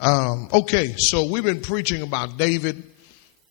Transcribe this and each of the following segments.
Um, okay, so we've been preaching about David.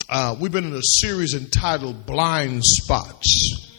Uh, we've been in a series entitled Blind Spots.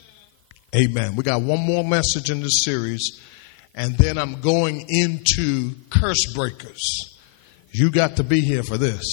Amen. We got one more message in this series, and then I'm going into curse breakers. You got to be here for this.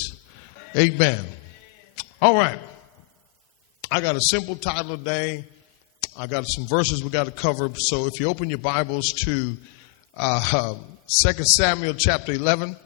Amen. All right. I got a simple title today. I got some verses we got to cover. So if you open your Bibles to uh, 2 Samuel chapter 11.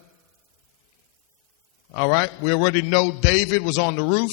All right, we already know David was on the roof.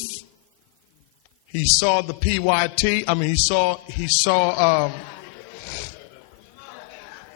He saw the PYT. I mean, he saw he saw. Um,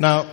now,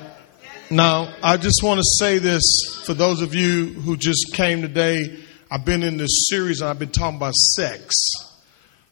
now I just want to say this for those of you who just came today. I've been in this series and I've been talking about sex.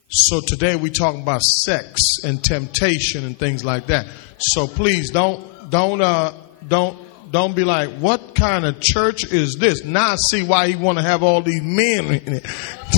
So today we talking about sex and temptation and things like that. So please don't don't uh don't don't be like, what kind of church is this? Now I see why he want to have all these men in it.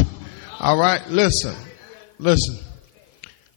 all right, listen, listen.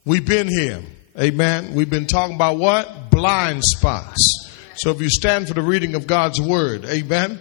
We've been here. Amen. We've been talking about what? Blind spots. So if you stand for the reading of God's word, amen.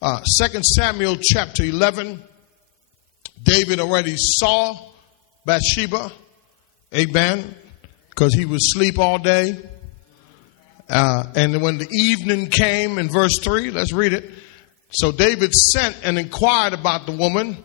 Uh, 2 Samuel chapter 11, David already saw Bathsheba, amen, because he was asleep all day. Uh, and when the evening came in verse 3, let's read it. So David sent and inquired about the woman,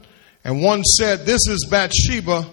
and one said, This is Bathsheba,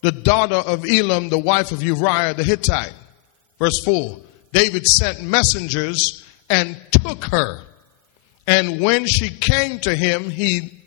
the daughter of Elam, the wife of Uriah the Hittite. Verse 4 David sent messengers and took her. And when she came to him, he,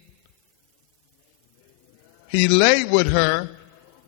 he lay with her.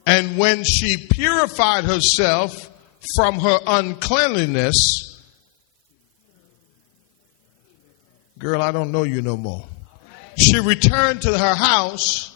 And when she purified herself from her uncleanliness, Girl, I don't know you no more. She returned to her house.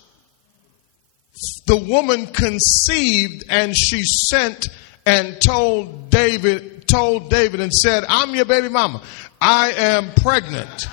The woman conceived and she sent and told David, told David and said, I'm your baby mama. I am pregnant.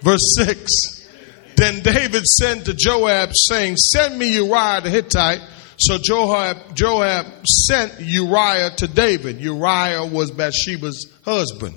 Verse 6. Then David sent to Joab saying, send me Uriah the Hittite. So Joab, Joab sent Uriah to David. Uriah was Bathsheba's husband.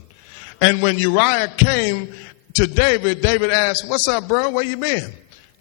And when Uriah came to David, David asked, What's up, bro? Where you been?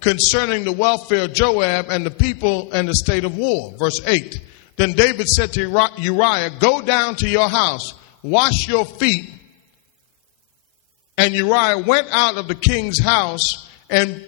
Concerning the welfare of Joab and the people and the state of war. Verse 8. Then David said to Uriah, Go down to your house, wash your feet. And Uriah went out of the king's house, and,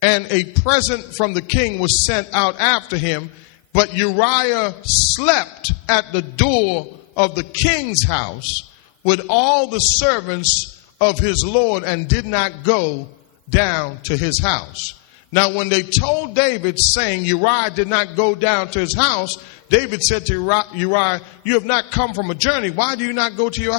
and a present from the king was sent out after him. But Uriah slept at the door of the king's house with all the servants of his Lord and did not go down to his house. Now, when they told David, saying Uriah did not go down to his house, David said to Uriah, You have not come from a journey. Why do you not go to your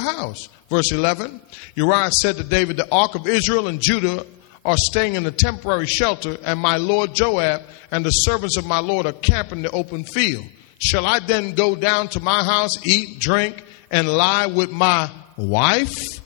house? Verse 11 Uriah said to David, The ark of Israel and Judah are staying in a temporary shelter, and my lord Joab and the servants of my lord are camping in the open field. Shall I then go down to my house, eat, drink, and lie with my wife?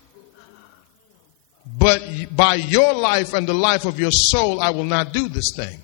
But by your life and the life of your soul, I will not do this thing.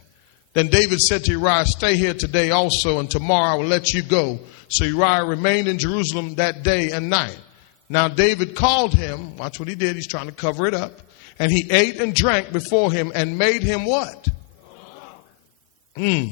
Then David said to Uriah, Stay here today also, and tomorrow I will let you go. So Uriah remained in Jerusalem that day and night. Now David called him, watch what he did, he's trying to cover it up. And he ate and drank before him and made him what? Mm.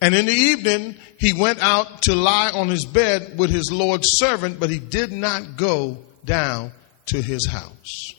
And in the evening, he went out to lie on his bed with his Lord's servant, but he did not go down to his house.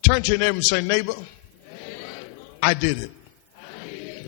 Turn to your neighbor and say, Neighbor, I did it.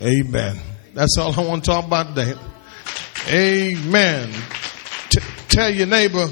Amen. That's all I want to talk about today. Amen. T- tell your neighbor,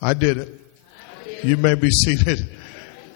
I did it. You may be seated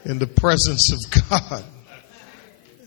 in the presence of God.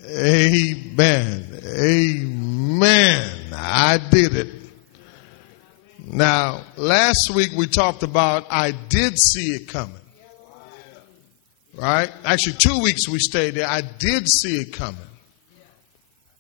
Amen. Amen. I did it. Now, last week we talked about I did see it coming. Right? Actually, two weeks we stayed there. I did see it coming.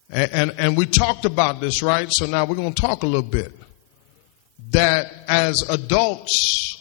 And, and, and we talked about this, right? So now we're going to talk a little bit. That as adults,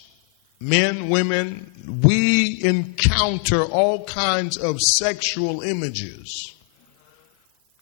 men, women, we encounter all kinds of sexual images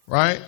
right?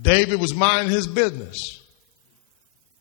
David was minding his business,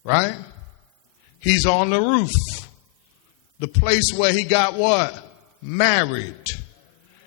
right? He's on the roof. the place where he got what? Married.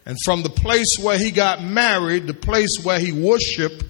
And from the place where he got married, the place where he worshiped,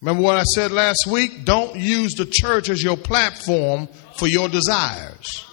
remember what I said last week? Don't use the church as your platform for your desires.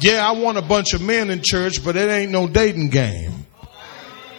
Yeah, I want a bunch of men in church, but it ain't no dating game.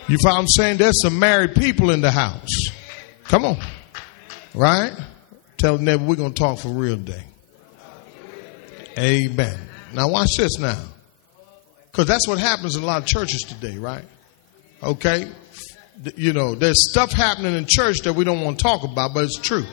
You find I'm saying? There's some married people in the house. Come on. Right? Tell the neighbor we're going to talk for real today. Amen. Now watch this now. Because that's what happens in a lot of churches today, right? Okay? You know, there's stuff happening in church that we don't want to talk about, but it's true.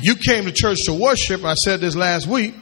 You came to church to worship. I said this last week.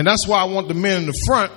And that's why I want the men in the front.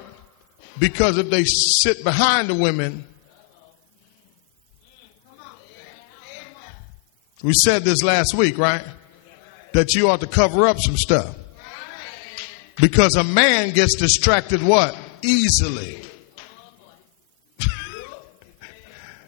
Because if they sit behind the women, we said this last week, right? That you ought to cover up some stuff. Because a man gets distracted what? Easily.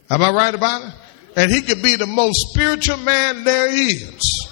Am I right about it? And he could be the most spiritual man there is.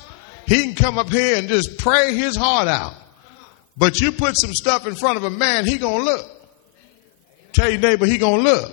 He can come up here and just pray his heart out. But you put some stuff in front of a man, he gonna look. Tell your neighbor he gonna look.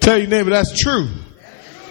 Tell your neighbor that's true.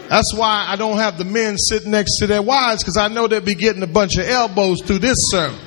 That's why I don't have the men sit next to their wives because I know they'll be getting a bunch of elbows through this sermon.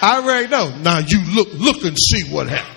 I already know. Now you look, look and see what happened.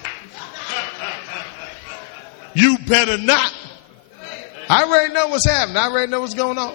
You better not. I already know what's happening. I already know what's going on.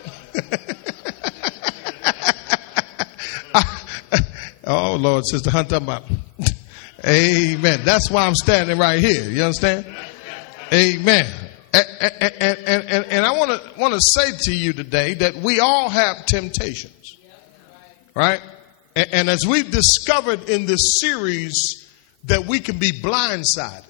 oh Lord, Sister Hunt, about. Amen. That's why I'm standing right here. You understand? Amen. And, and, and, and, I want to want to say to you today that we all have temptations, right? And, as we've discovered in this series, that we can be blindsided.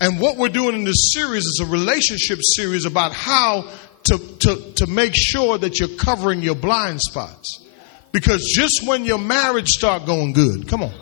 And what we're doing in this series is a relationship series about how to, to, to make sure that you're covering your blind spots. Because just when your marriage start going good, come on.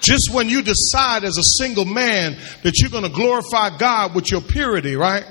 Just when you decide as a single man that you're going to glorify God with your purity, right?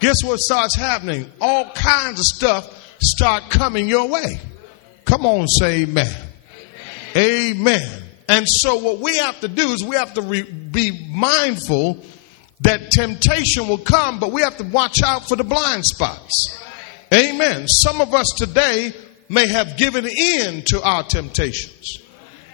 Guess what starts happening? All kinds of stuff start coming your way. Come on, say amen. Amen. amen. And so what we have to do is we have to re- be mindful that temptation will come, but we have to watch out for the blind spots. Amen. Some of us today may have given in to our temptations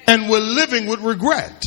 and we're living with regret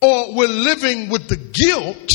or we're living with the guilt.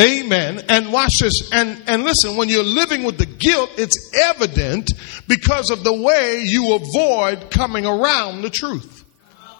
Amen. And watch this. And, and listen, when you're living with the guilt, it's evident because of the way you avoid coming around the truth.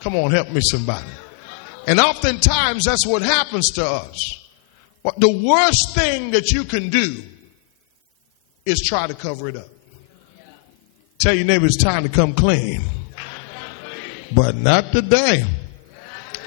Come on, help me somebody. And oftentimes that's what happens to us. The worst thing that you can do is try to cover it up. Tell your neighbor it's time to come clean. But not today.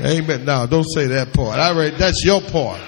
Amen. Now, don't say that part. I read that's your part.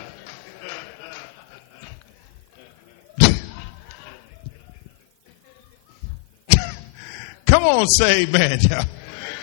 Come on, say amen.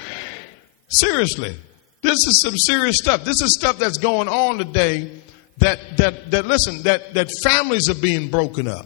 Seriously. This is some serious stuff. This is stuff that's going on today that, that, that listen, that, that families are being broken up.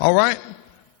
All right?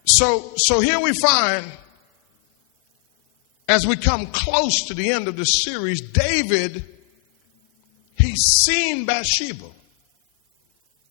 So, so here we find, as we come close to the end of the series, David, he's seen Bathsheba.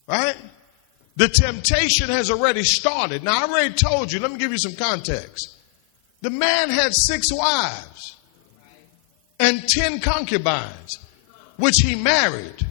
Right? The temptation has already started. Now, I already told you, let me give you some context. The man had six wives and ten concubines, which he married.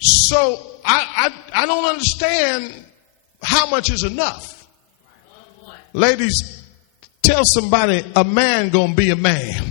So I, I, I don't understand how much is enough. Ladies, tell somebody a man gonna be a man.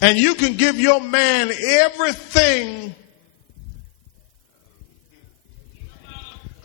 And you can give your man everything.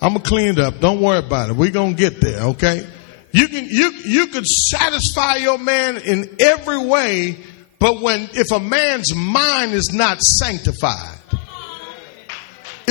I'm gonna clean it up. Don't worry about it. We're gonna get there, okay? You can you you could satisfy your man in every way, but when if a man's mind is not sanctified,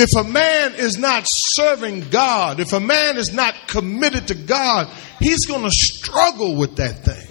if a man is not serving God, if a man is not committed to God, he's going to struggle with that thing.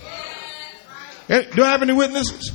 Eh, do I have any witnesses?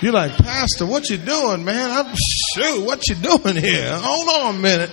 You're like, Pastor, what you doing, man? I'm shoot, what you doing here? Hold on a minute.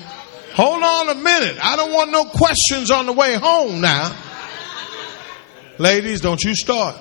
Hold on a minute. I don't want no questions on the way home now. Ladies, don't you start.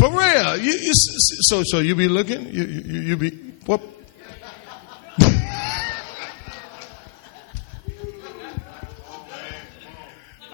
For real. You, you, so, so you be looking? You, you, you be, what?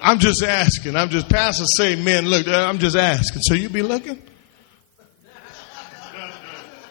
I'm just asking. I'm just, pastors say, men, look, uh, I'm just asking. So you be looking?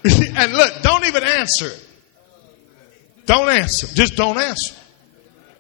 and look, don't even answer it. Don't answer. Just don't answer.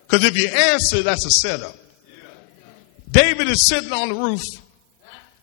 Because if you answer, that's a setup. David is sitting on the roof.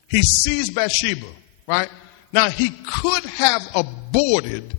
He sees Bathsheba, right? Now, he could have aborted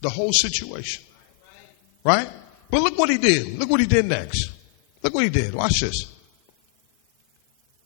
the whole situation, right? But look what he did. Look what he did next. Look what he did. Watch this.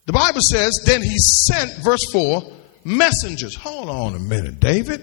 The Bible says, then he sent, verse 4, messengers. Hold on a minute, David.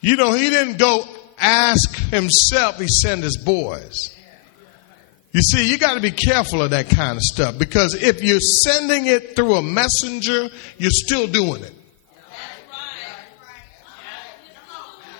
You know, he didn't go ask himself, he sent his boys. You see, you got to be careful of that kind of stuff because if you're sending it through a messenger, you're still doing it.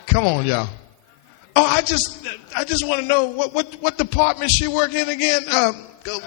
Come on, y'all. Oh, I just, I just want to know what, what, what department she work in again. Uh, go.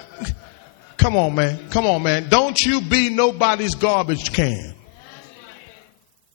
Come on, man. Come on, man. Don't you be nobody's garbage can.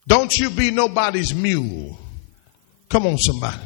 Don't you be nobody's mule. Come on, somebody.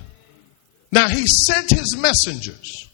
Now he sent his messengers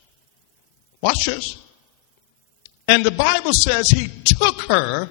Watch this. And the Bible says he took her,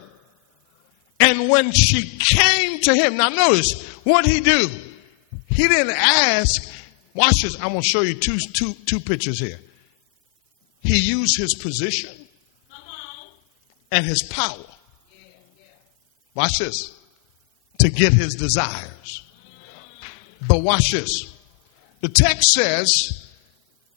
and when she came to him, now notice what he do. He didn't ask. Watch this. I'm going to show you two, two, two pictures here. He used his position and his power. Watch this. To get his desires. But watch this. The text says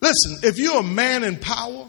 Listen, if you're a man in power,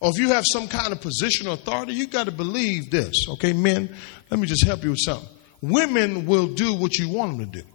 or if you have some kind of position or authority, you got to believe this. Okay, men, let me just help you with something. Women will do what you want them to do,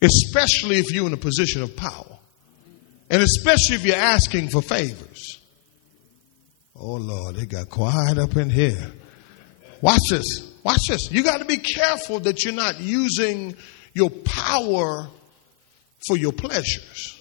especially if you're in a position of power, and especially if you're asking for favors. Oh, Lord, it got quiet up in here. Watch this. Watch this. You got to be careful that you're not using your power for your pleasures.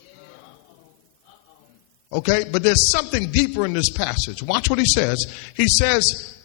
Okay, but there's something deeper in this passage. Watch what he says. He says,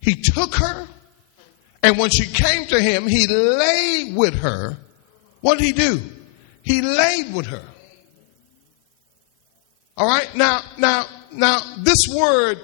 He took her, and when she came to him, he lay with her. What did he do? He laid with her. All right, now, now, now, this word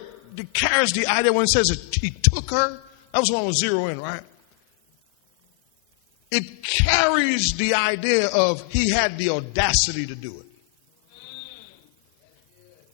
carries the idea when it says he took her. That was one with zero in, right? It carries the idea of he had the audacity to do it.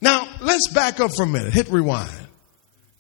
Now, let's back up for a minute. Hit rewind.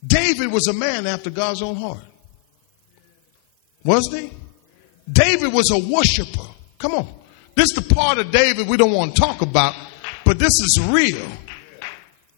David was a man after God's own heart. Wasn't he? David was a worshiper. Come on. This is the part of David we don't want to talk about, but this is real.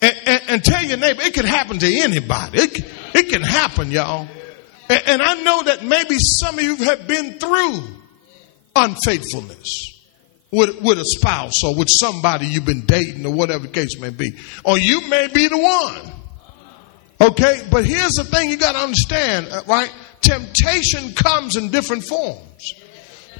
And, and, and tell your neighbor, it can happen to anybody. It, it can happen, y'all. And, and I know that maybe some of you have been through unfaithfulness with, with a spouse or with somebody you've been dating or whatever the case may be. Or you may be the one. Okay, but here's the thing you got to understand, uh, right? Temptation comes in different forms.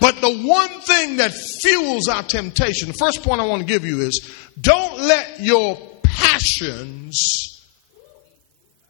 But the one thing that fuels our temptation, the first point I want to give you is don't let your passions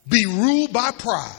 be ruled by pride.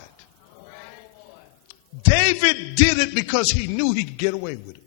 David did it because he knew he could get away with it.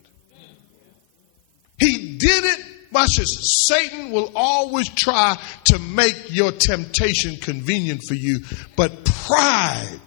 He did it. Watch this. Satan will always try to make your temptation convenient for you. But pride,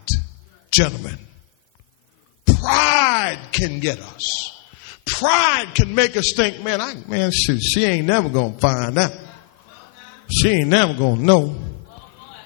gentlemen, pride can get us. Pride can make us think, man, I, man, shoot, she ain't never gonna find out. She ain't never gonna know.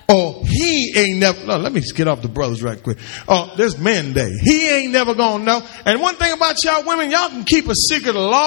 Or he ain't never, no, let me just get off the brothers right quick. Oh, there's men day. He ain't never gonna know. And one thing about y'all women, y'all can keep a secret a long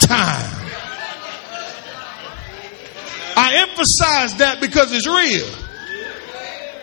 time. I emphasize that because it's real.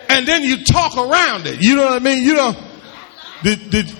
And then you talk around it. You know what I mean? You know, did, did,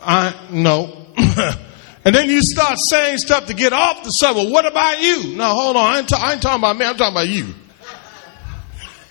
I, no. And then you start saying stuff to get off the subject. Well, what about you? No, hold on. I ain't, ta- I ain't talking about me. I'm talking about you.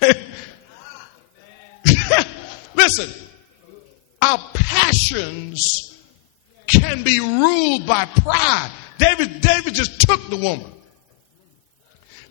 Listen, our passions can be ruled by pride. David, David just took the woman.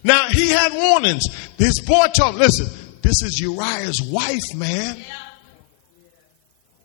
Now he had warnings. His boy told him, listen, this is Uriah's wife, man.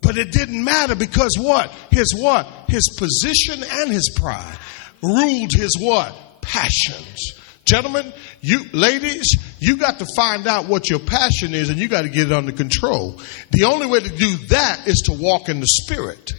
But it didn't matter because what? His what? His position and his pride ruled his what? Passions. Gentlemen, you ladies, you got to find out what your passion is and you got to get it under control. The only way to do that is to walk in the spirit.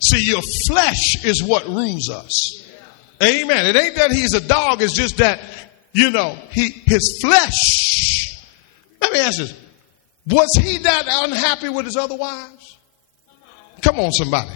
See, your flesh is what rules us. Amen. It ain't that he's a dog, it's just that, you know, he his flesh. Let me ask this. Was he that unhappy with his other wives? Come on, somebody.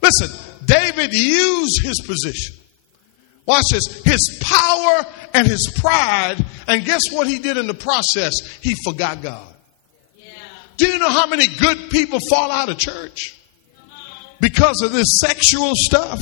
Listen, David used his position. Watch this. His power and his pride. And guess what he did in the process? He forgot God. Yeah. Do you know how many good people fall out of church? Because of this sexual stuff.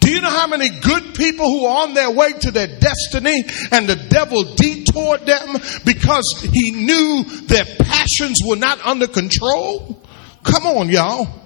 Do you know how many good people who are on their way to their destiny and the devil detoured them because he knew their passions were not under control? Come on, y'all.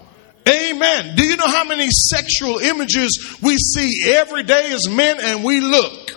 Amen. Do you know how many sexual images we see every day as men and we look?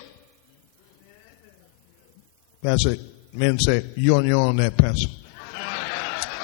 That's it. Men say, you on your own that, Pastor.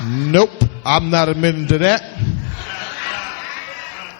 Nope. I'm not admitting to that.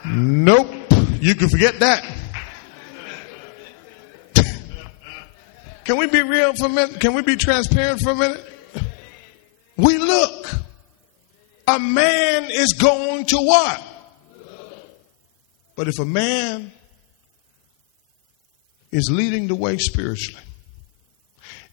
Nope. You can forget that. Can we be real for a minute? Can we be transparent for a minute? We look a man is going to what? But if a man is leading the way spiritually,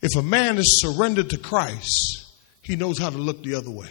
if a man is surrendered to Christ, he knows how to look the other way.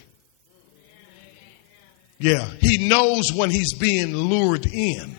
Yeah, he knows when he's being lured in.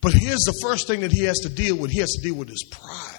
But here's the first thing that he has to deal with he has to deal with his pride.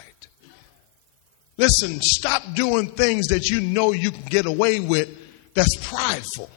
Listen, stop doing things that you know you can get away with that's prideful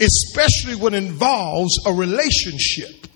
especially when it involves a relationship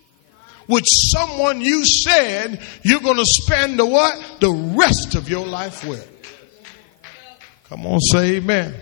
with someone you said you're going to spend the what? The rest of your life with. Come on, say amen.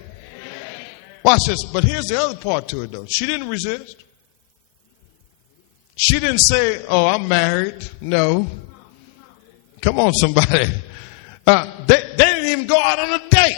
Watch this. But here's the other part to it, though. She didn't resist. She didn't say, Oh, I'm married. No. Come on, somebody. Uh, they, they didn't even go out on a date.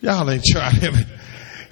Y'all ain't trying to.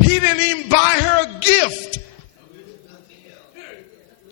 He didn't even buy her a gift.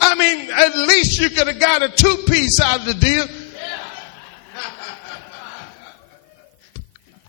I mean, at least you could have got a two piece out of the deal.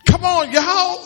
Come on, y'all.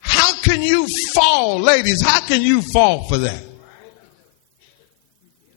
How can you fall, ladies? How can you fall for that?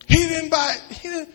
He didn't buy. He didn't.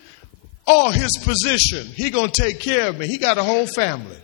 Oh, his position. He gonna take care of me. He got a whole family.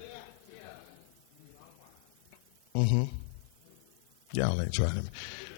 Mm-hmm. Y'all ain't trying to.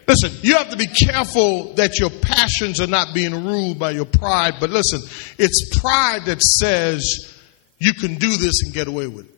Listen, you have to be careful that your passions are not being ruled by your pride. But listen, it's pride that says you can do this and get away with it.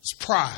It's pride.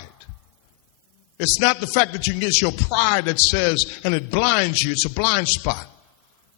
It's not the fact that you can get your pride that says, and it blinds you, it's a blind spot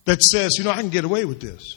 that says, you know, I can get away with this.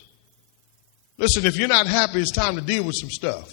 Listen, if you're not happy, it's time to deal with some stuff.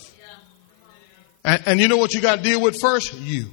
And, and you know what you got to deal with first? You.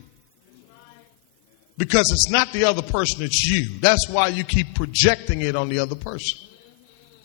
Because it's not the other person, it's you. That's why you keep projecting it on the other person.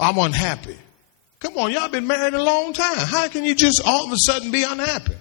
I'm unhappy. Come on, y'all been married a long time. How can you just all of a sudden be unhappy?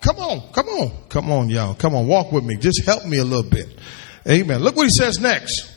Come on, come on, come on, y'all. Come on, walk with me. Just help me a little bit. Amen. Look what he says next.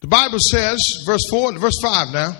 The Bible says, verse 4, and verse 5 now.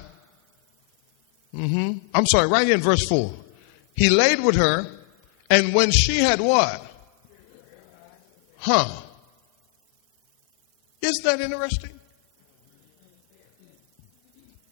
Mm-hmm. I'm sorry, right here in verse 4. He laid with her, and when she had what? Huh. Isn't that interesting?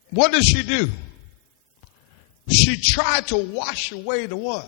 What does she do? She tried to wash away the what?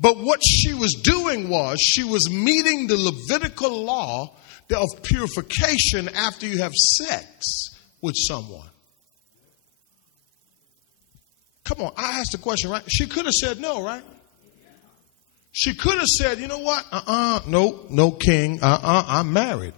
But what she was doing was she was meeting the Levitical law of purification after you have sex with someone. Come on, I asked the question, right? She could have said no, right? She could have said, you know what? Uh uh-uh, uh no, no king. Uh uh-uh, uh, i am married.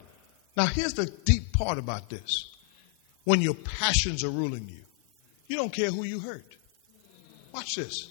Now, here's the deep part about this. When your passions are ruling you, you don't care who you hurt. Watch this.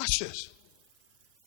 Watch this.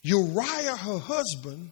Uriah, her husband,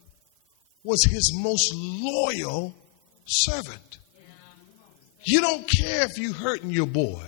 was his most loyal servant. You don't care if you're hurting your boy.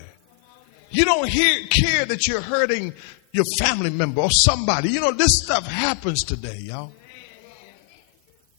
You don't hear, care that you're hurting your family member or somebody. You know, this stuff happens today, y'all.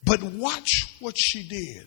But watch what she did.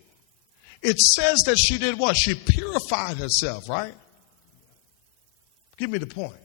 It says that she did what? She purified herself, right? Give me the point.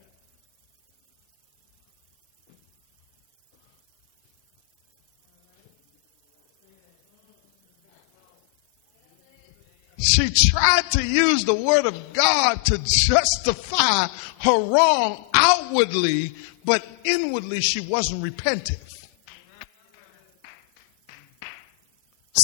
She tried to use the word of God to justify her wrong outwardly, but inwardly she wasn't repentive.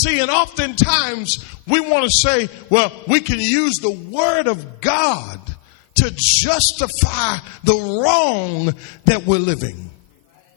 See, and oftentimes we want to say, well, we can use the word of God to justify the wrong that we're living.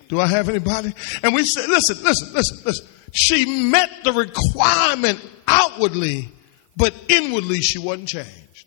Do I have anybody? And we say, listen, listen, listen, listen. She met the requirement outwardly, but inwardly she wasn't changed.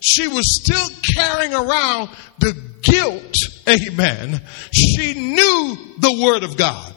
She was still carrying around the guilt, amen. She knew the word of God.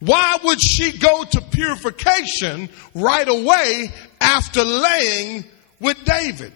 Why would she go to purification right away after laying with David?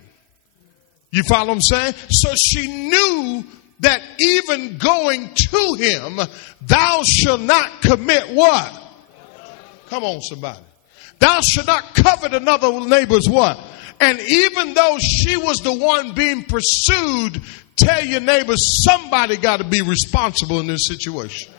You follow what I'm saying? So she knew that even going to him, thou shalt not commit what? Come on, somebody. Thou should not covet another neighbor's what? And even though she was the one being pursued, tell your neighbor somebody got to be responsible in this situation.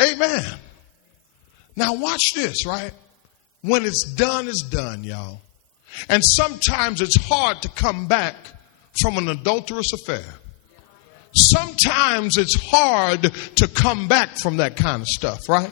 Amen. Now watch this, right? When it's done, it's done, y'all. And sometimes it's hard to come back from an adulterous affair. Sometimes it's hard to come back from that kind of stuff, right?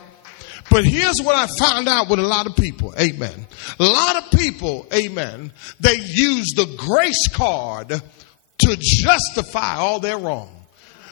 But here's what I found out with a lot of people, amen. A lot of people, amen, they use the grace card to justify all their wrong.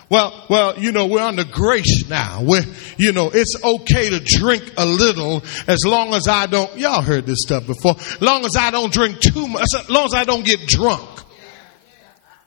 Well, well, you know, we're under grace now. We're, you know, it's okay to drink a little as long as I don't, y'all heard this stuff before, as long as I don't drink too much, as long as I don't get drunk.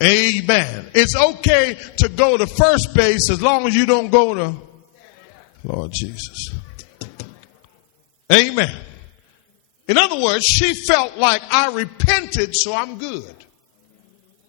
Amen. It's okay to go to first base as long as you don't go to Lord Jesus. Amen. In other words, she felt like I repented, so I'm good.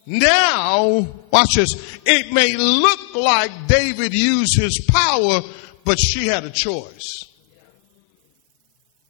Now, watch this. It may look like David used his power, but she had a choice.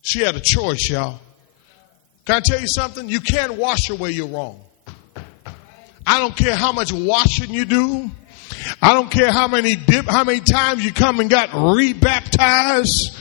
She had a choice, y'all. Can I tell you something? You can't wash away your wrong. I don't care how much washing you do. I don't care how many dip, how many times you come and got rebaptized.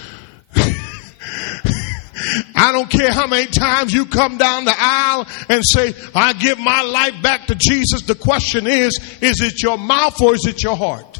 I don't care how many times you come down the aisle and say, I give my life back to Jesus. The question is, is it your mouth or is it your heart?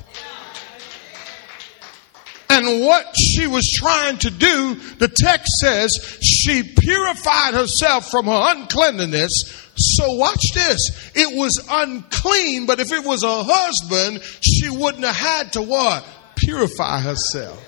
And what she was trying to do, the text says she purified herself from her uncleanness. So watch this. It was unclean, but if it was a husband, she wouldn't have had to what? Purify herself.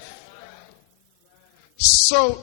So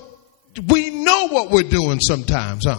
we know what we're doing sometimes, huh?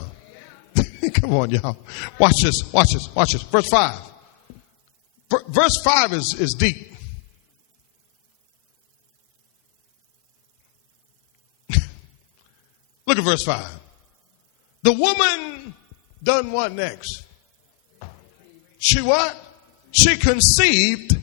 Come on, y'all. Watch this, watch this, watch this. Verse 5. Verse 5 is, is deep. Look at verse 5. The woman done what next? She what? She conceived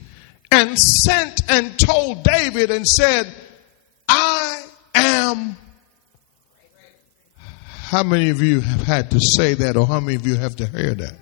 and sent and told David and said, I am how many of you have had to say that, or how many of you have to hear that?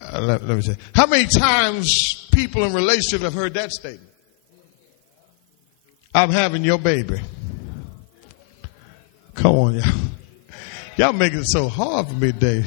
Uh, let, let, me say. How many times people in relationship have heard that statement? I'm having your baby. Come on, y'all. Y'all making it so hard for me today.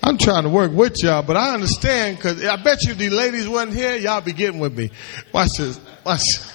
I'm trying to work with y'all, but I understand because I bet you these ladies wasn't here, y'all be getting with me. Watch this. Watch this.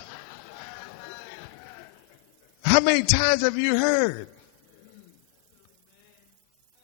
How many times have you heard?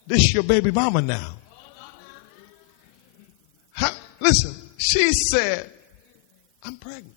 This your baby mama now. How, listen, she said, I'm pregnant.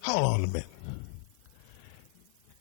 Hold on a minute.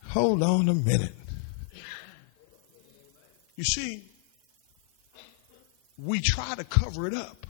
Hold on a minute. You see, we try to cover it up,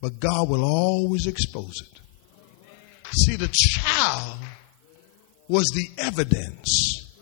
but God will always expose it. See, the child was the evidence.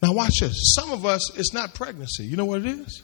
Now, watch this. Some of us, it's not pregnancy. You know what it is?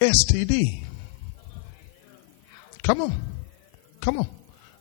STD. Come on. Come on.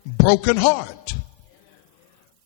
Broken heart.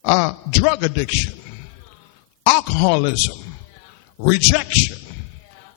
Uh, drug addiction. Alcoholism. Rejection.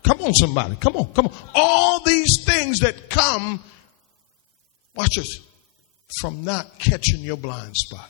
Come on, somebody. Come on. Come on. All these things that come, watch this, from not catching your blind spot.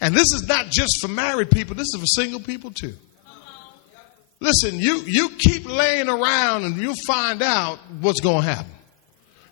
And this is not just for married people, this is for single people too. Listen, you, you keep laying around and you'll find out what's going to happen.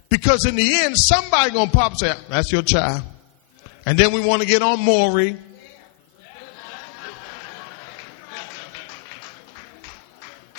Because in the end, somebody going to pop and say, that's your child. And then we want to get on Maury.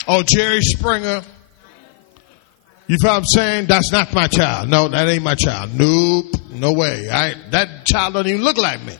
Oh, Jerry Springer. You feel what I'm saying? That's not my child. No, that ain't my child. Nope. No way. I, that child doesn't even look like me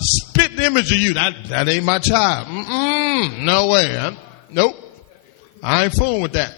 spit the image of you. That, that ain't my child. Mm-mm, no way. I'm, nope. I ain't fooling with that.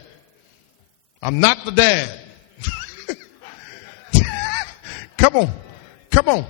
I'm not the dad. Come on. Come on.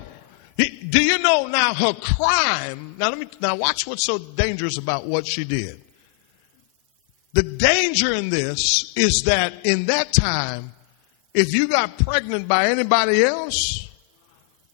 Do you know now her crime? Now let me, now watch what's so dangerous about what she did. The danger in this is that in that time, if you got pregnant by anybody else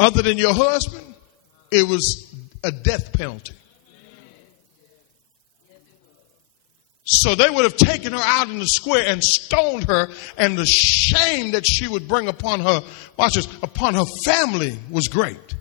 other than your husband, it was a death penalty. So they would have taken her out in the square and stoned her, and the shame that she would bring upon her, watch this, upon her family was great.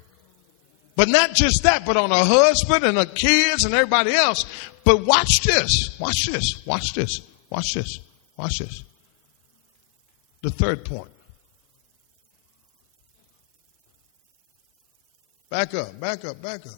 But not just that, but on her husband and her kids and everybody else. But watch this, watch this, watch this, watch this, watch this. The third point. Back up, back up, back up.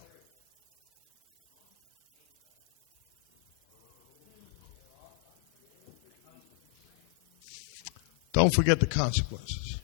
Don't forget the consequences.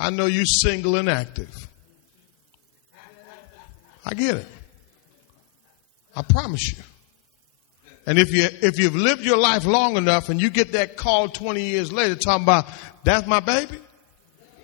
I know you're single and active. I get it. I promise you. And if you if you've lived your life long enough and you get that call 20 years later talking about that's my baby,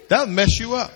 that'll mess you up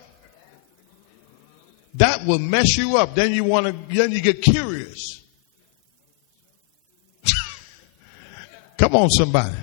that will mess you up. Then you want to, then you get curious. come on, somebody.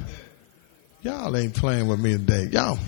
Y'all ain't playing with me today. Y'all,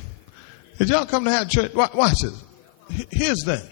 did y'all come to have church? Watch this. Here's the thing.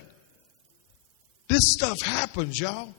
This stuff happens, y'all.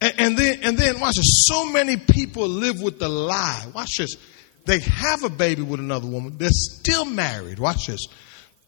And, and then, and then, watch this. So many people live with the lie. Watch this. They have a baby with another woman. They're still married. Watch this.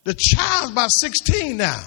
The child's about 16 now.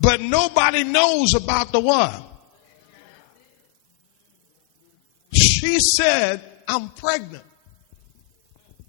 But nobody knows about the what? She said, I'm pregnant.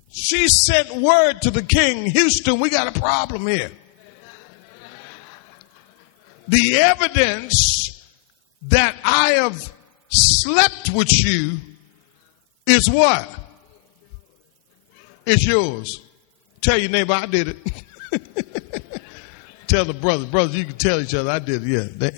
She sent word to the king, Houston, we got a problem here. The evidence that I have slept with you is what? It's yours. Tell your neighbor I did it. tell the brothers, brothers, you can tell each other. I did, yeah. They,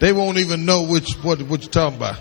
they won't even know which what what you're talking about.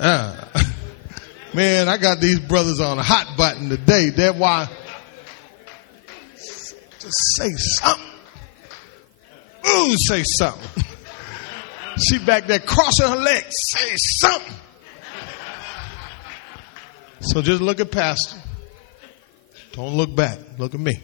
Ah. Man, I got these brothers on a hot button today. That's why. Just say something. Ooh, say something. She back there crossing her legs. Say something. So just look at Pastor. Don't look back. Look at me.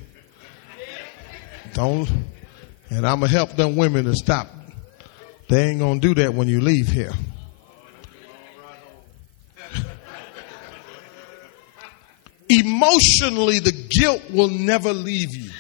Don't, and I'm going to help them women to stop. They ain't going to do that when you leave here. Emotionally, the guilt will never leave you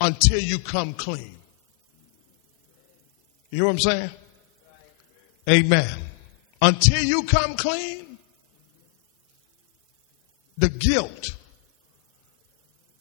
until you come clean. You hear what I'm saying? Amen. Until you come clean, the guilt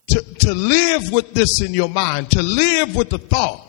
to, to live with this in your mind, to live with the thought.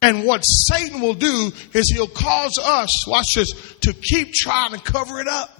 And what Satan will do is he'll cause us, watch this, to keep trying to cover it up.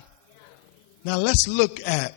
Now let's look at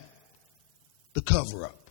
the cover up.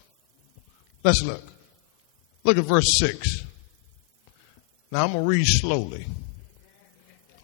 Let's look. Look at verse 6. Now I'm going to read slowly.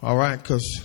All right, because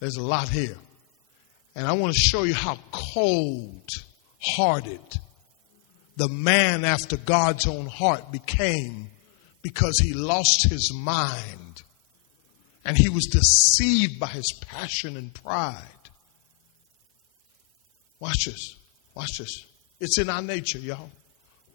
there's a lot here. And I want to show you how cold hearted the man after God's own heart became because he lost his mind And he was deceived by his passion and pride. Watch this. Watch this. It's in our nature, y'all.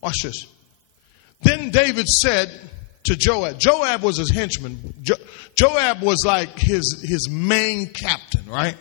Watch this. Then David said to Joab, Joab was his henchman. Jo- Joab was like his, his main captain, right?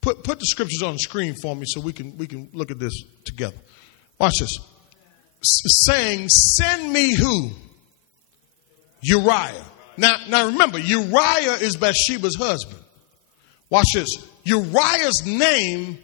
Put, put the scriptures on the screen for me so we can, we can look at this together. Watch this. Saying, Send me who? Uriah. Now, now remember, Uriah is Bathsheba's husband. Watch this. Uriah's name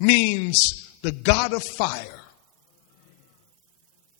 means the God of fire.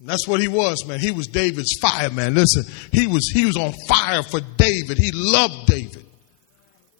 And that's what he was, man. He was David's fire, man. Listen, he was he was on fire for David. He loved David.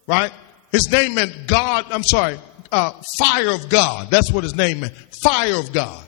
Right? His name meant God, I'm sorry, uh, fire of God. That's what his name meant. Fire of God.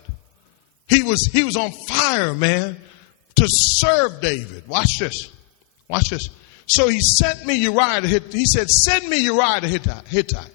He was he was on fire, man, to serve David. Watch this. Watch this. So he sent me Uriah to Hittite. He said, Send me Uriah to Hittite.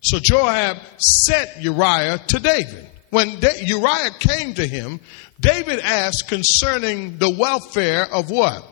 So Joab sent Uriah to David. When Uriah came to him, David asked concerning the welfare of what?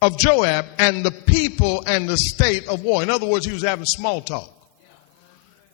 Of Joab and the people and the state of war. In other words, he was having small talk.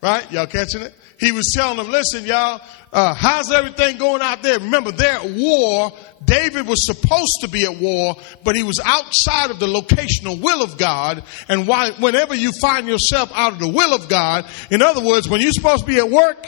Right? Y'all catching it? He was telling them, listen, y'all, uh, how's everything going out there? Remember, they're at war. David was supposed to be at war, but he was outside of the locational will of God. And why, whenever you find yourself out of the will of God, in other words, when you're supposed to be at work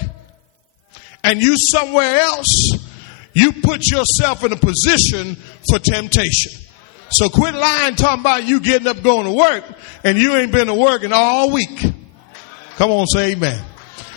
and you somewhere else, you put yourself in a position for temptation. So quit lying talking about you getting up going to work and you ain't been to work in all week. Come on, say amen.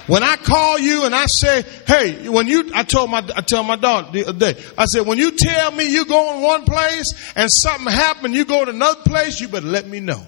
When I call you and I say, hey, when you, I told my, I tell my daughter the other day, I said, when you tell me you go in one place and something happened, you go to another place, you better let me know.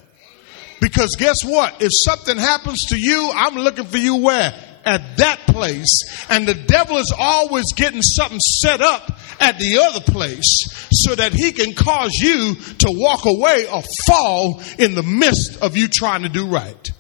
Because guess what? If something happens to you, I'm looking for you where? At that place. And the devil is always getting something set up at the other place so that he can cause you to walk away or fall in the midst of you trying to do right.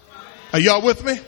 Are y'all with me?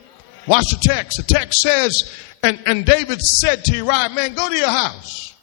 Watch the text. The text says, and, and David said to Uriah, man, go to your house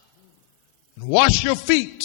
and wash your feet.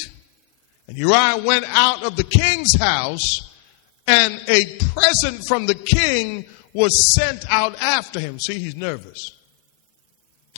And Uriah went out of the king's house and a present from the king was sent out after him. See, he's nervous.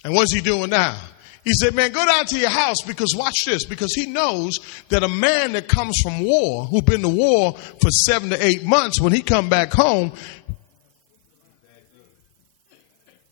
And what's he doing now? He said, man, go down to your house because watch this, because he knows that a man that comes from war, who's been to war for seven to eight months, when he come back home,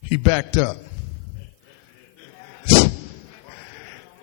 he backed up.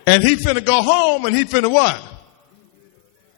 and he finna go home and he finna what?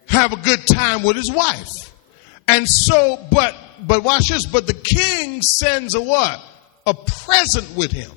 Have a good time with his wife. And so, but, but watch this, but the king sends a what? A present with him.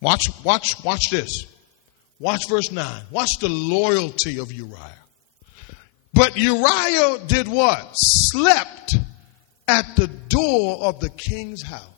Watch, watch, watch this. Watch verse 9. Watch the loyalty of Uriah. But Uriah did what? Slept at the door of the king's house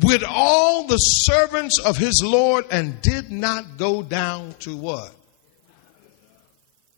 with all the servants of his Lord and did not go down to what?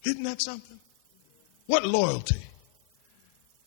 Isn't that something? What loyalty?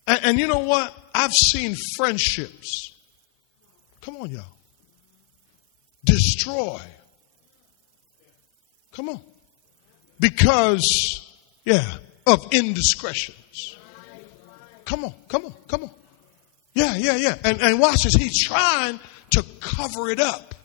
And, and, you know what? I've seen friendships, come on, y'all, destroy. Come on. Because, yeah, of indiscretions. Come on, come on, come on. Yeah, yeah, yeah. And, and watch this. He's trying to cover it up.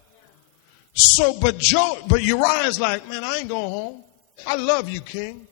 So, but Joe, but Uriah's like, man, I ain't going home. I love you, King.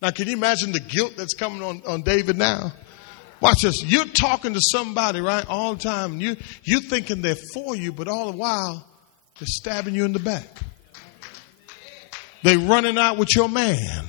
Now, can you imagine the guilt that's coming on, on David now? Watch this. You're talking to somebody, right, all the time. And you, you're thinking they're for you, but all the while, they're stabbing you in the back. They're running out with your man,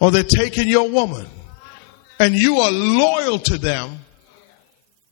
or they're taking your woman. And you are loyal to them,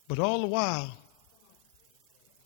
but all the while,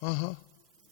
uh huh.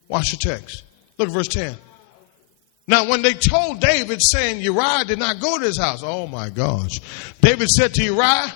Watch the text. Look at verse 10. Now, when they told David, saying Uriah did not go to his house, oh my gosh. David said to Uriah,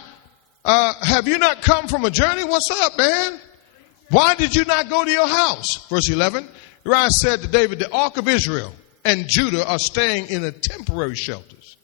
uh, Have you not come from a journey? What's up, man? Why did you not go to your house? Verse 11 Uriah said to David, The ark of Israel and Judah are staying in a temporary shelters.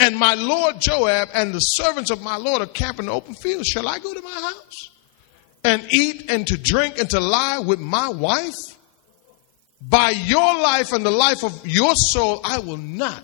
And my lord Joab and the servants of my lord are camping in the open fields. Shall I go to my house? And eat and to drink and to lie with my wife? By your life and the life of your soul, I will not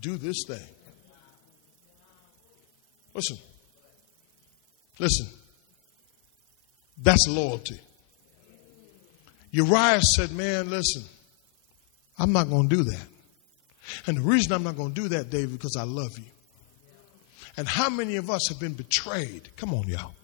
do this thing. Listen, Listen, that's loyalty. Uriah said, Man, listen, I'm not going to do that. And the reason I'm not going to do that, David, because I love you. And how many of us have been betrayed? Come on, y'all.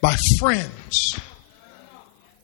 By friends,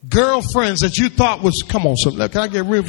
girlfriends that you thought was, come on, something. Can I get real?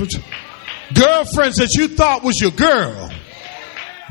Girlfriends that you thought was your girl.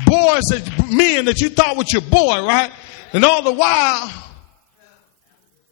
Boys that, men that you thought was your boy, right? And all the while,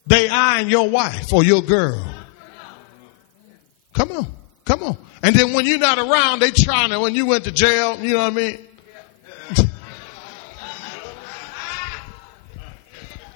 they eyeing your wife or your girl. Come on, come on. And then when you're not around, they trying to, when you went to jail, you know what I mean?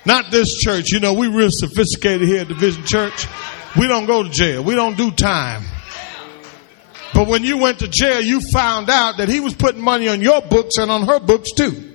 Not this church. You know, we real sophisticated here at Division Church. We don't go to jail. We don't do time. But when you went to jail, you found out that he was putting money on your books and on her books too.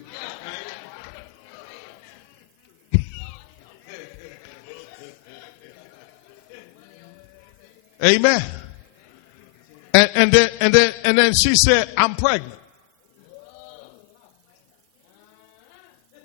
Amen. And, and, then and then and then she said, "I'm pregnant."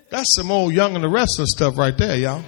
That's some old young and the restless stuff right there, y'all.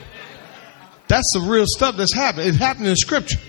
That's the real stuff that's happened. It happened in Scripture.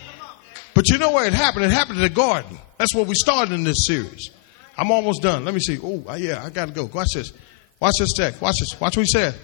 But you know where it happened? It happened in the garden. That's where we started in this series. I'm almost done. Let me see. Oh, yeah, I got to go. Watch this. Watch this text. Watch this. Watch what he said.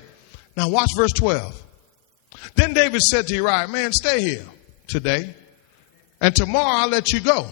Now, watch verse 12. Then David said to Uriah, Man, stay here today, and tomorrow I'll let you go.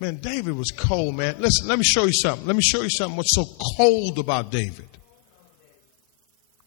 Man, David was cold, man. Listen, let me show you something. Let me show you something what's so cold about David.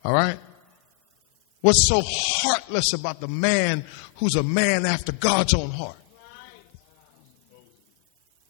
All right? What's so heartless about the man who's a man after God's own heart?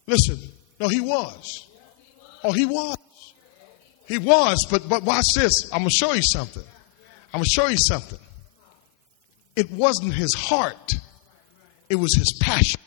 Listen, no, he was. Oh, he was. He was, but but watch this. I'm gonna show you something. I'm gonna show you something. It wasn't his heart, it was his passion.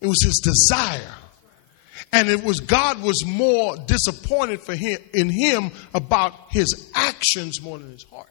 It was his desire. And it was God was more disappointed for him in him about his actions more than his heart.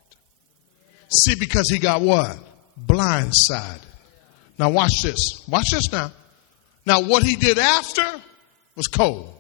See, because he got what? Blindsided. Now watch this. Watch this now. Now what he did after was cold.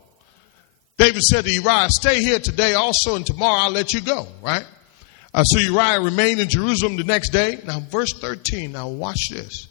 David said to Uriah, stay here today also and tomorrow I'll let you go, right? Uh, so Uriah remained in Jerusalem the next day. Now verse 13, now watch this.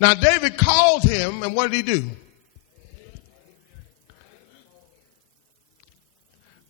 Now David called him and what did he do?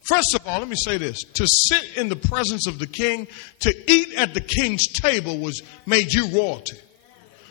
First of all, let me say this. To sit in the presence of the king, to eat at the king's table was made you royalty.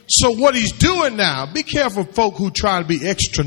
So what he's doing now, be careful folk who try to be extra.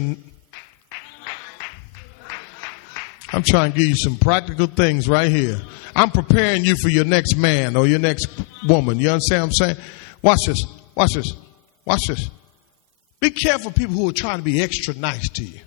I'm trying to give you some practical things right here. I'm preparing you for your next man or your next woman. You understand what I'm saying? Watch this. Watch this. Watch this. Be careful people who are trying to be extra nice to you.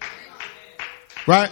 Right?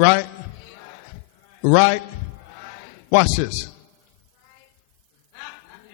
Right? Right? Watch this.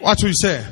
Watch what he said.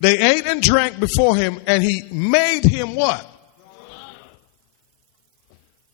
They ate and drank before him, and he made him what?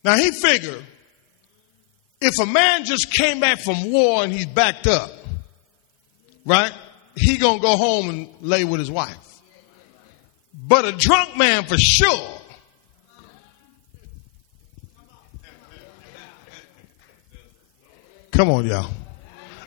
Now he figured if a man just came back from war and he's backed up, right? He gonna go home and lay with his wife. But a drunk man for sure Come on, y'all.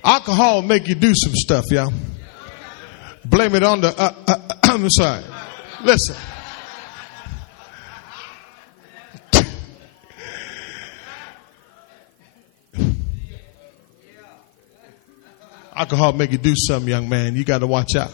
Alcohol make you do some stuff, y'all. Blame it on the uh, uh, uh, side. Listen. Alcohol make you do something, young man. You got to watch out.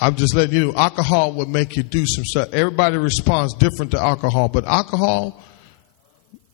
I'm just letting you know, alcohol will make you do some stuff. Everybody responds different to alcohol, but alcohol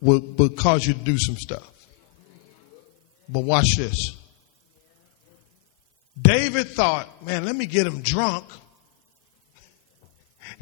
will, will cause you to do some stuff. But watch this. David thought, man, let me get him drunk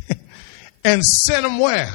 and send him where?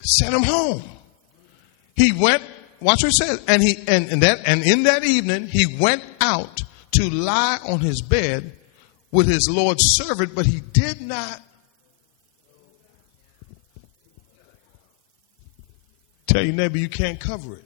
Send him home. He went, watch what he says, and he and, and that and in that evening he went out to lie on his bed with his Lord's servant, but he did not Tell your neighbor you can't cover it.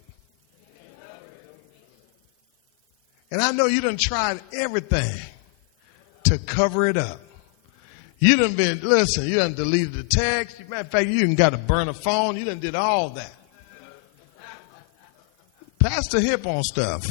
And I know you done tried everything to cover it up. You done been, listen, you done deleted the text. Matter of fact, you done got to burn a phone. You done did all that. Pass the hip on stuff.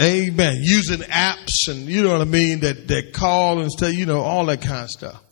Amen. Using apps and you know what I mean that that call and stuff, you know, all that kind of stuff.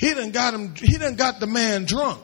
He done got him he done got the man drunk.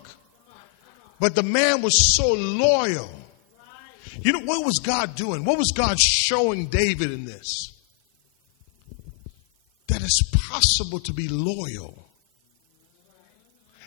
But the man was so loyal. You know what was God doing? What was God showing David in this? That it's possible to be loyal.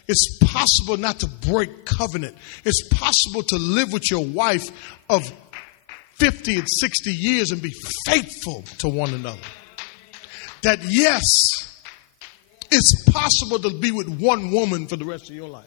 It's possible not to break covenant. It's possible to live with your wife of 50 and 60 years and be faithful to one another. That yes, it's possible to be with one woman for the rest of your life.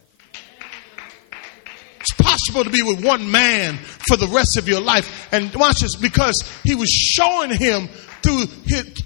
It's possible to be with one man for the rest of your life. And watch this, because he was showing him through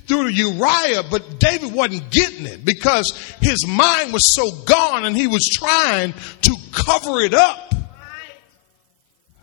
through Uriah, but David wasn't getting it because his mind was so gone and he was trying to cover it up.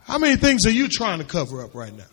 How many things are you trying to cover up right now?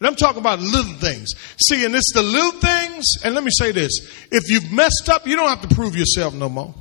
And I'm talking about little things. See, and it's the little things, and let me say this. If you've messed up, you don't have to prove yourself no more.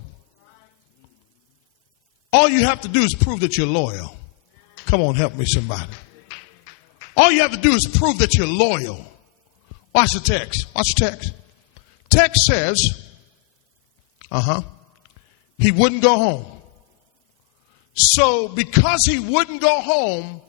All you have to do is prove that you're loyal. Come on, help me somebody. All you have to do is prove that you're loyal. Watch the text. Watch the text. Text says, uh huh, he wouldn't go home. So, because he wouldn't go home,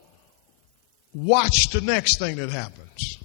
watch the next thing that happens.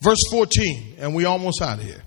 Verse 14, and we almost out of here.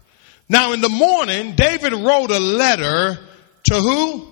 Now, in the morning, David wrote a letter to who?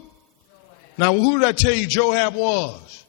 Now, who did I tell you Joab was?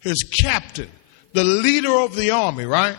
His captain, the leader of the army, right?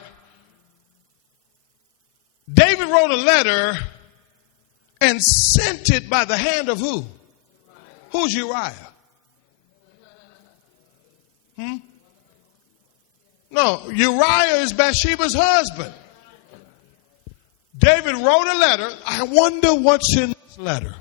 David wrote a letter and sent it by the hand of who? Who's Uriah? Hmm? No, Uriah is Bathsheba's husband. David wrote a letter. I wonder what's in this letter.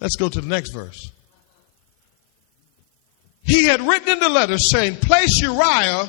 Let's go to the next verse. He had written in the letter saying, Place Uriah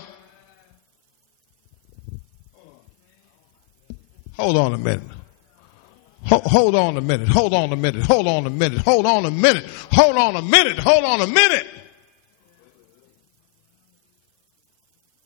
Hold on a minute. Hold on a minute. Hold on a minute. Hold on a minute. Hold on a minute. Hold on a minute. Hold on a minute.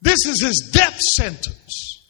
This is his death sentence.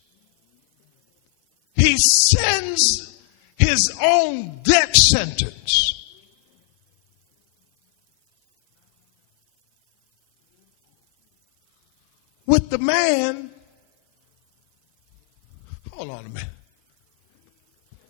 He sends his own death sentence. With the man, hold on a minute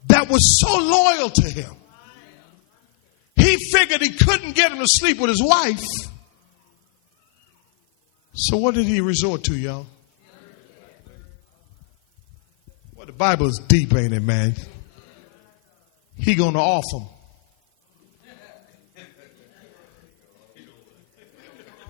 that was so loyal to him. He figured he couldn't get him to sleep with his wife. So what did he resort to, y'all? Well, the Bible is deep, ain't it, man? He gonna off him.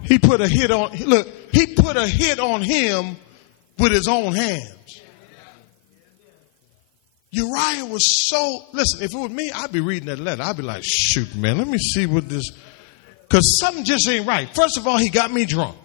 He put a hit on look, he put a hit on him with his own hands. Uriah was so, listen, if it was me, I'd be reading that letter. I'd be like, shoot, man, let me see what this, because something just ain't right. First of all, he got me drunk.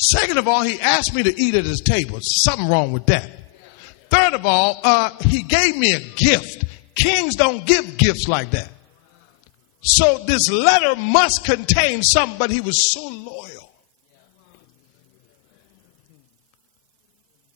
Second of all, he asked me to eat at his table. Something wrong with that. Third of all, uh, he gave me a gift. Kings don't give gifts like that. So this letter must contain something, but he was so loyal.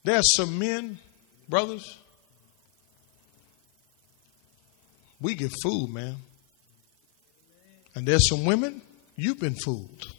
There's some men, brothers, we get fooled, man. And there's some women, you've been fooled.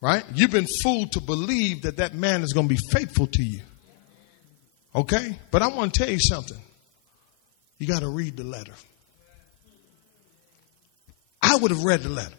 Right? You've been fooled to believe that that man is going to be faithful to you. Okay? But I want to tell you something. You got to read the letter. I would have read the letter.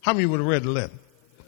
How many would have read the letter?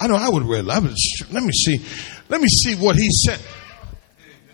I know I would have read it. let me see. Let me see what he said.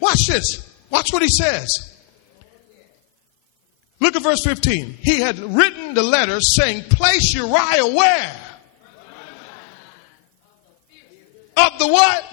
Watch this. Watch what he says. Look at verse 15. He had written the letter saying, Place Uriah where? Of the what?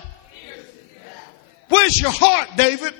Where's your heart, David?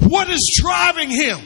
What is driving him?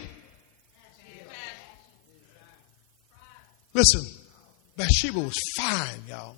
Listen, Bathsheba was fine, y'all.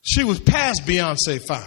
She was past Beyonce fine.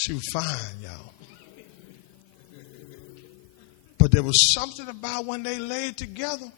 She was fine, y'all. But there was something about when they laid together.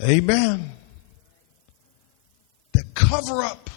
Amen. The cover up.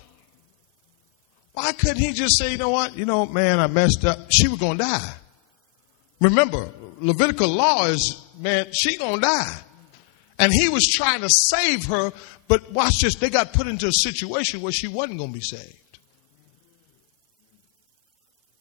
Why couldn't he just say, you know what? You know, man, I messed up. She was going to die. Remember, Levitical law is, man, she going to die. And he was trying to save her, but watch this. They got put into a situation where she wasn't going to be saved.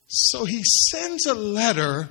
So he sends a letter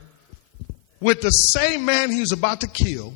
with the same man he was about to kill,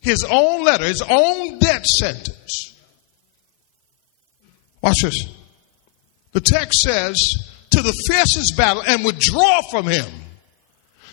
his own letter, his own death sentence. Watch this. The text says, to the fiercest battle and withdraw from him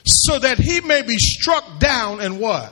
so that he may be struck down and what?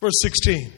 Verse 16.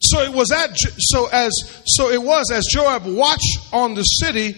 So it was at so as so it was as Joab watched on the city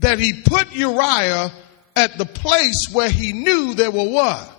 that he put Uriah at the place where he knew there were what?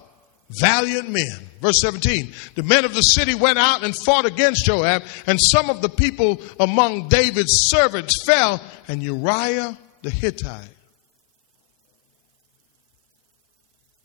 Valiant men. Verse 17. The men of the city went out and fought against Joab, and some of the people among David's servants fell, and Uriah the Hittite.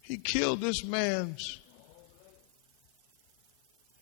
He killed this man's.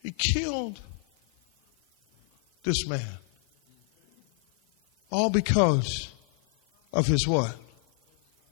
He killed this man. All because of his what?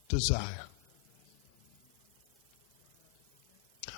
Desire.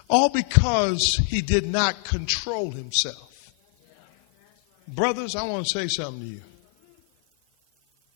All because he did not control himself. Brothers, I want to say something to you.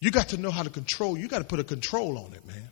You got to know how to control. You got to put a control on it, man.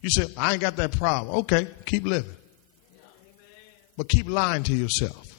You say, I ain't got that problem. Okay, keep living. But keep lying to yourself.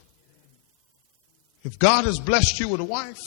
If God has blessed you with a wife,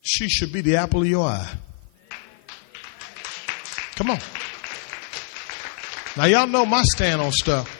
she should be the apple of your eye. Come on. Now, y'all know my stand on stuff.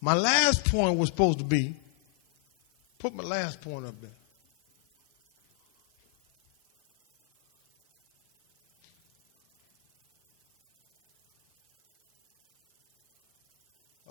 My last point was supposed to be put my last point up there.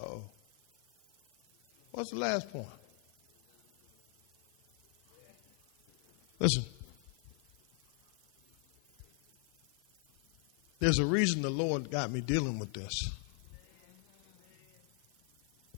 Oh. What's the last point? Listen. There's a reason the Lord got me dealing with this.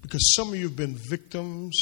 Because some of you have been victims,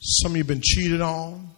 some of you have been cheated on.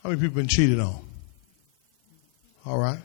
How many people have been cheated on? All right.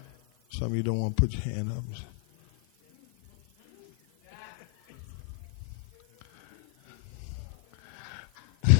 Some of you don't want to put your hand up.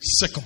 Sick them.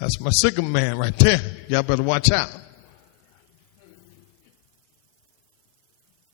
That's my sickle man right there. Y'all better watch out.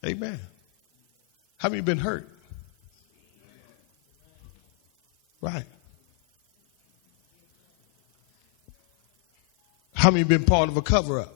Amen. How many been hurt? Right. How many been part of a cover up?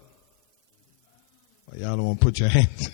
Well, y'all don't want to put your hands.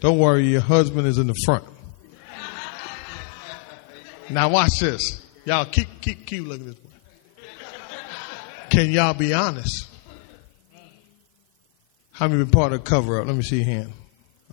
don't worry, your husband is in the front. Now watch this. Y'all keep keep keep looking this way. Can y'all be honest? How many been part of the cover up? Let me see your hand.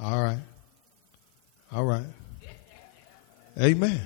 All right. All right. Amen.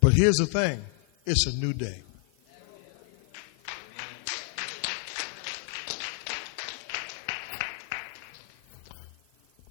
But here's the thing it's a new day.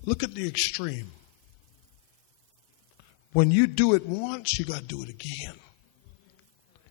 Look at the extreme. When you do it once, you got to do it again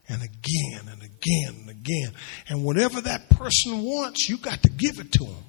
and again and again and again. And whatever that person wants, you got to give it to them.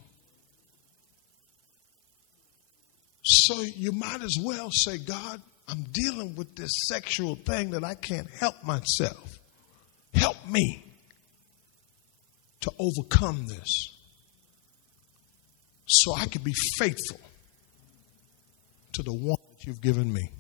So you might as well say, God, I'm dealing with this sexual thing that I can't help myself. Help me to overcome this so I can be faithful to the one that you've given me.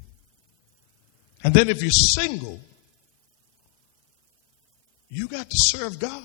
And then if you're single, you got to serve God.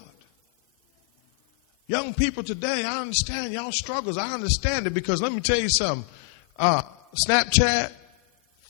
Young people today, I understand y'all struggles. I understand it because let me tell you something. Uh, Snapchat,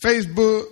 Facebook,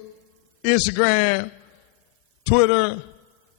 Instagram, Twitter,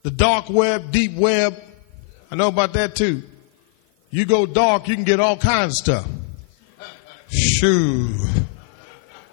the dark web, deep web. I know about that too. You go dark, you can get all kinds of stuff. Shoo.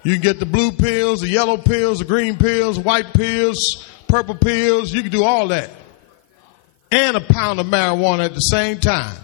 You can get the blue pills, the yellow pills, the green pills, white pills, purple pills. You can do all that. And a pound of marijuana at the same time.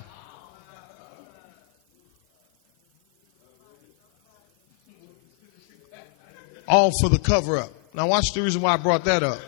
All for the cover up. Now watch the reason why I brought that up.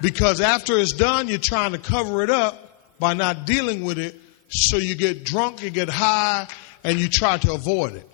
Because after it's done, you're trying to cover it up by not dealing with it. So you get drunk, you get high, and you try to avoid it.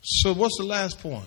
So what's the last point?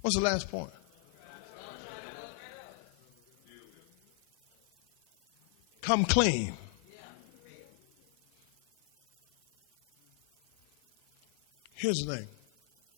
What's the last point? Come clean. Here's the thing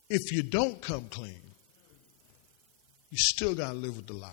if you don't come clean, you still got to live with the lie.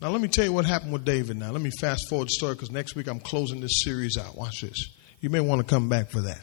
Now, let me tell you what happened with David now. Let me fast forward the story because next week I'm closing this series out. Watch this. You may want to come back for that.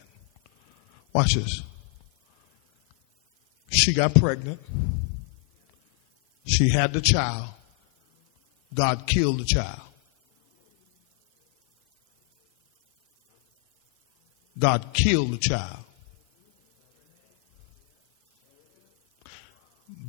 Watch this. She got pregnant. She had the child. God killed the child. God killed the child.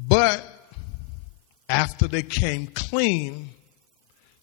But after they came clean,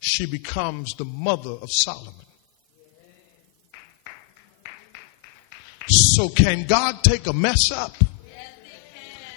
she becomes the mother of Solomon. So, can God take a mess up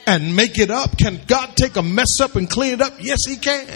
and make it up? Can God take a mess up and clean it up? Yes, He can.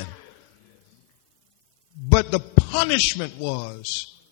But the punishment was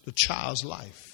the child's life.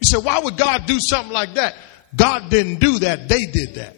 You said, why would God do something like that? God didn't do that, they did that.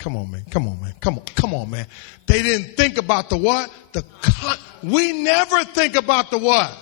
Come on, man. Come on, man. Come on. Come on, man. They didn't think about the what? The con- we never think about the what?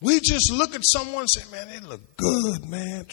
We just look at someone and say, man, they look good, man.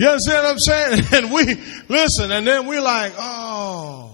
You understand what I'm saying? And we listen, and then we're like, oh.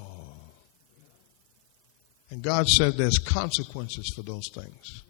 And God said there's consequences for those things.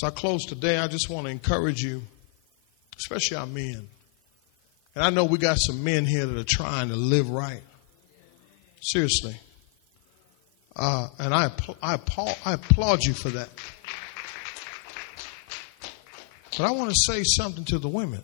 So I close today. I just want to encourage you, especially our men. And I know we got some men here that are trying to live right. Seriously. Uh, and I, I, I applaud you for that. But I want to say something to the women.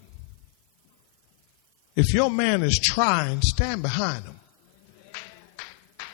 If your man is trying, stand behind him.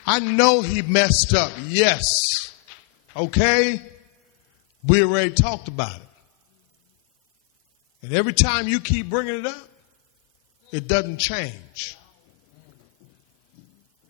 I know he messed up. Yes. Okay? We already talked about it. And every time you keep bringing it up, it doesn't change.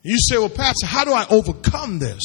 You say, well, Pastor, how do I overcome this?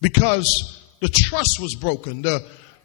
Because the trust was broken. The,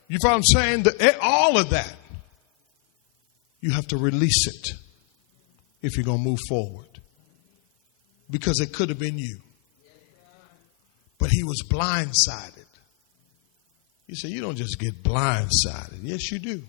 you know what I'm saying? The, all of that. You have to release it if you're going to move forward. Because it could have been you. But he was blindsided. You say, you don't just get blindsided. Yes, you do.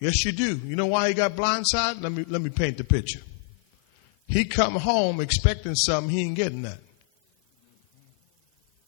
Yes, you do. You know why he got blindsided? Let me, let me paint the picture. He come home expecting something, he ain't getting that.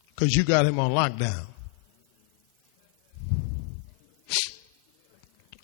Because you got him on lockdown.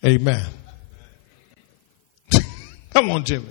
Amen. Come on, Jimmy.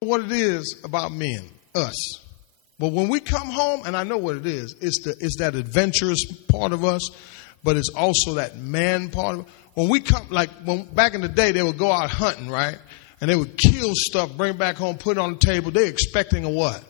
What it is about men, us. But when we come home, and I know what it is, it's, the, it's that adventurous part of us, but it's also that man part of it. When we come, like when back in the day, they would go out hunting, right? And they would kill stuff, bring back home, put it on the table. They're expecting a what?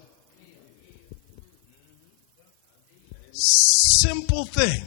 Simple thing.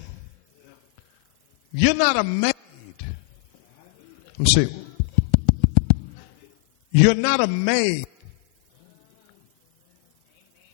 You're not a maid. Let me see. You're not a maid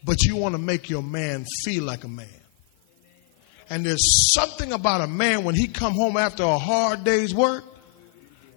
but you want to make your man feel like a man. And there's something about a man when he come home after a hard day's work,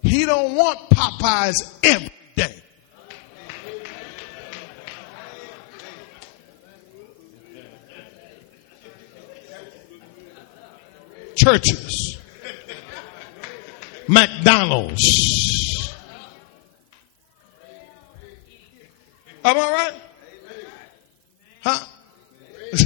he don't want Popeyes every day. Church's, McDonald's. Am I right? Huh?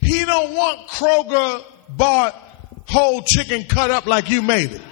he don't want Kroger bought whole chicken cut up like you made it.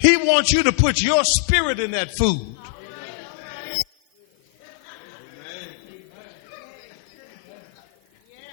He wants you to put your spirit in that food.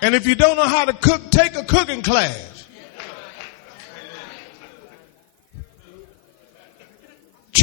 And if you don't know how to cook, take a cooking class.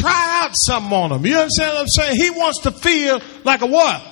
Try out something on him. You understand what I'm saying? He wants to feel like a what?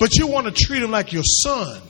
But you want to treat him like your son.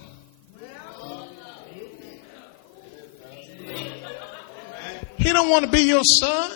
He don't want to be your son.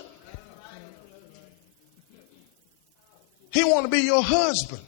He want to be your husband.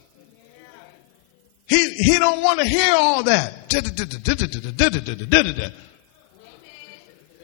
He, he don't want to hear all that.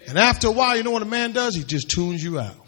And after a while, you know what a man does? He just tunes you out.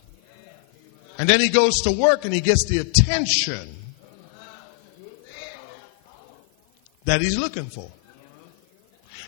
And then he goes to work and he gets the attention that he's looking for.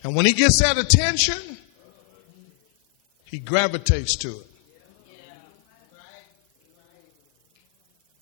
And when he gets that attention, he gravitates to it.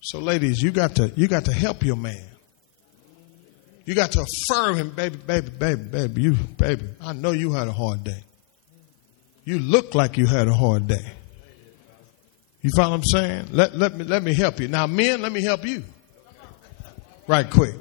So ladies, you got to you got to help your man. You got to affirm him, baby, baby, baby, baby, you baby. I know you had a hard day. You look like you had a hard day. You follow what I'm saying? Let, let, me, let me help you. Now, men, let me help you. Right quick.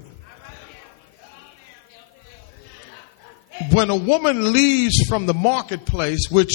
When a woman leaves from the marketplace, which,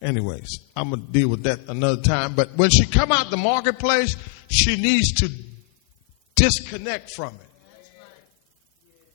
anyways, I'm going to deal with that another time, but when she come out the marketplace, she needs to disconnect from it.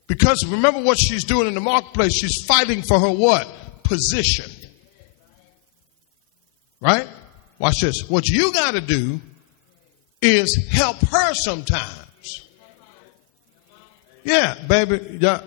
Because remember what she's doing in the marketplace, she's fighting for her what? Position. Right? Watch this. What you got to do is help her sometimes. Yeah, baby. Yeah,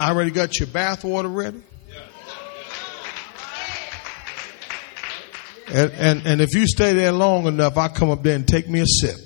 I already got your bath water ready. And, and, and if you stay there long enough, I'll come up there and take me a sip.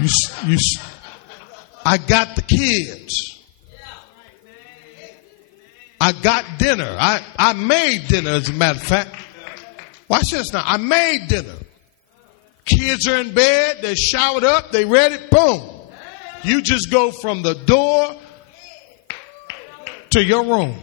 You, you, I got the kids. I got dinner. I, I made dinner, as a matter of fact. Watch this now. I made dinner. Kids are in bed. They're showered up. They ready. Boom. You just go from the door to your room.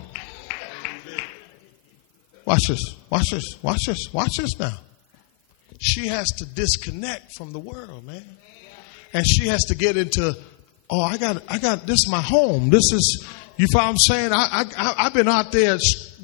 Watch this. Watch this. Watch this. Watch this now. She has to disconnect from the world, man and she has to get into, oh, I got, I got, this is my home. This is, you follow what I'm saying? I, I, I've been out there,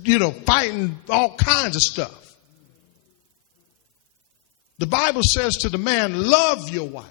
you know, fighting all kinds of stuff. The Bible says to the man, love your wife.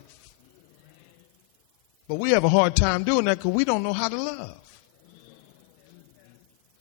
But we have a hard time doing that because we don't know how to love.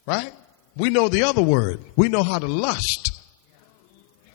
Right? We know the other word. We know how to lust.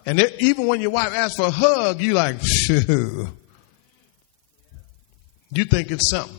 And even when your wife asks for a hug, you like, shoo. You think it's something.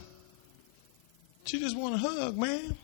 She just want a hug, man.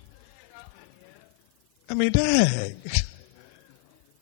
I mean, dang.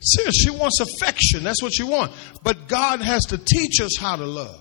Seriously, she wants affection. That's what she wants. But God has to teach us how to love.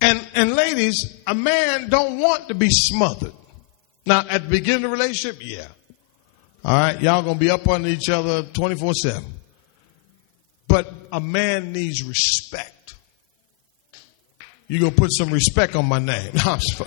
And and ladies, a man don't want to be smothered. Now, at the beginning of the relationship, yeah. All right, y'all gonna be up on each other 24 7. But a man needs respect. You're going to put some respect on my name. No, I'm just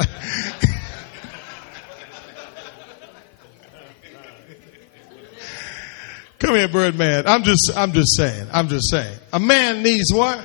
Come here, Birdman. I'm just, I'm just saying. I'm just saying. A man needs what?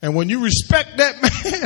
And when you respect that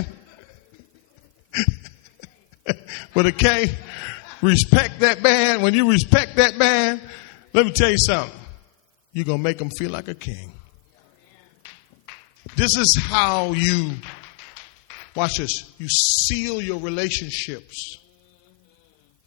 man, with a K, respect that man. When you respect that man, let me tell you something. You're going to make him feel like a king. This is how you, watch this, you seal your relationships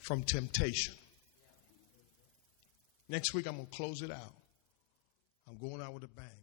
from temptation. Next week, I'm going to close it out. I'm going out with a bang.